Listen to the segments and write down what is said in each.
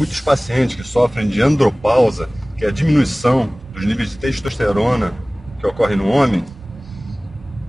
Muitos pacientes que sofrem de andropausa, que é a diminuição dos níveis de testosterona que ocorre no homem,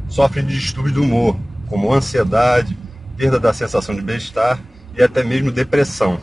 sofrem de distúrbios do humor, como ansiedade, perda da sensação de bem-estar e até mesmo depressão.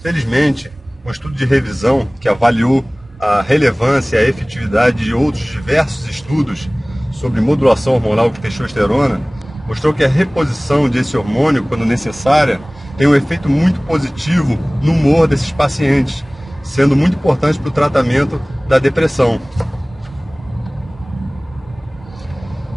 Felizmente, um estudo de revisão que avaliou a relevância e a efetividade de outros diversos estudos sobre modulação hormonal de testosterona mostrou que a reposição desse hormônio, quando necessária, tem um efeito muito positivo no humor desses pacientes, sendo muito importante para o tratamento da depressão.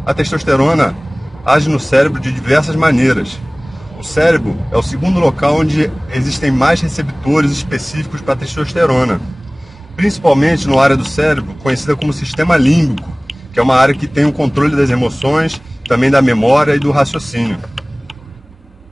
A testosterona age no cérebro de diversas maneiras. O cérebro é o segundo local onde existem mais receptores específicos para testosterona, principalmente no área do cérebro conhecida como sistema límbico, que é uma área que tem o controle das emoções, também da memória e do raciocínio.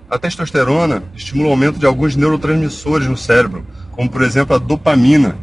A testosterona estimula o aumento de alguns neurotransmissores no cérebro, como por exemplo a dopamina,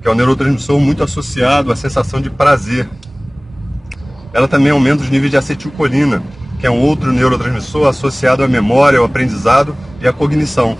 que é um neurotransmissor muito associado à sensação de prazer. Ela também aumenta os níveis de acetilcolina, que é um outro neurotransmissor associado à memória, ao aprendizado e à cognição.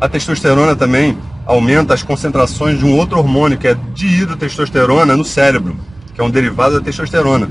A testosterona também aumenta as concentrações de um outro hormônio, que é dihidrotestosterona no cérebro, que é um derivado da testosterona.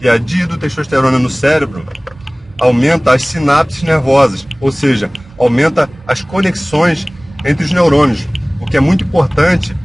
E a dihidrotestosterona no cérebro aumenta as sinapses nervosas, ou seja, aumenta as conexões entre os neurônios, o que é muito importante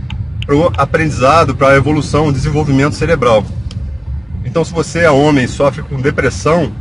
para o aprendizado, para a evolução, o desenvolvimento cerebral. Então, se você é homem e sofre com depressão,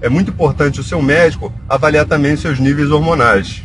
é muito importante o seu médico avaliar também seus níveis hormonais.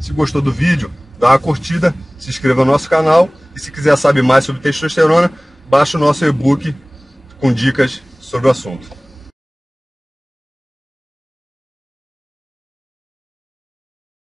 Se gostou do vídeo, dá uma curtida, se inscreva no nosso canal e se quiser saber mais sobre testosterona, baixe o nosso e-book com dicas sobre o assunto.